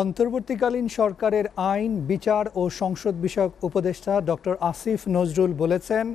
অন্তর্বর্তীকালীন সরকারের আইন, বিচার ও সংসদ বিষয়ক উপদেষ্টা ডক্টর আসিফ নজরুল বলেছেন,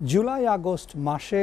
জুলাই আগস্ট মাসে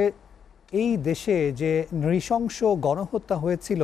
এই দেশে যে নৃশংস গণহত্যা হয়েছিল,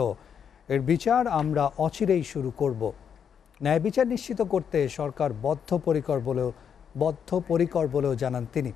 এর বিচার আমরা অচিরেই শুরু করব। ন্যায় বিচার নিশ্চিত করতে সরকার বদ্ধপরিকর বলেও বদ্ধপরিকর বলেও জানান তিনি।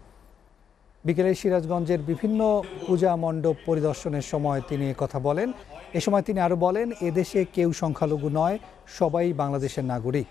বিকেলে সিরাজগঞ্জের বিভিন্ন পূজা মণ্ডপ পরিদর্শনের সময় তিনি কথা বলেন। এ সময় তিনি আরও বলেন, এদেশে কেউ সংখ্যালঘু নয়, সবাই বাংলাদেশের নাগরিক।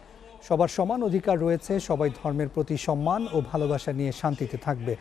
সবার সমান অধিকার রয়েছে, সবাই ধর্মের প্রতি সম্মান ও ভালোবাসা নিয়ে শান্তিতে থাকবে।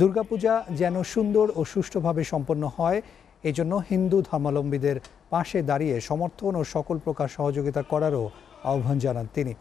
দুর্গাপূজা যেন সুন্দর ও সুষ্ঠুভাবে সম্পন্ন হয়, এজন্য হিন্দু ধর্মাবলম্বীদের পাশে দাঁড়িয়ে সমর্থন ও সকল প্রকার সহযোগিতা করারও আহ্বান জানান তিনি।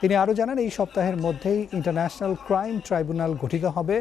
তিনি আরও জানান, এই সপ্তাহের মধ্যেই ইন্টারন্যাশনাল ক্রাইম ট্রাইব্যুনাল গঠিত হবে।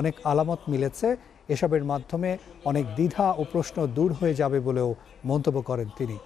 অনেক আলামত মিলেছে। এসবের মাধ্যমে অনেক দ্বিধা ও প্রশ্ন দূর হয়ে যাবে বলেও মন্তব্য করেন তিনি।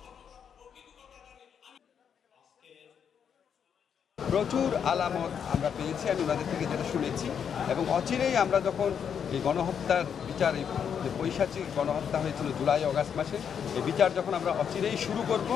প্রচুর আলামত আমরা পেয়েছি, আমি ওনাদের থেকে যেটা শুনেছি। এবং অচিরেই আমরা যখন এই গণহত্যার বিচার, এই যে পৈশাচিক গণহত্যা হয়েছিল জুলাই, অগাস্ট মাসে, এই বিচার যখন আমরা অচিরেই শুরু করব,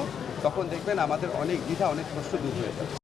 তখন দেখবেন আমাদের অনেক দ্বিধা, অনেক প্রশ্ন দূর হয়ে যাবে।